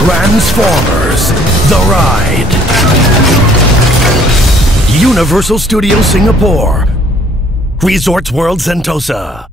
Transformers The Ride. Universal Studios Singapore. Resorts World Sentosa.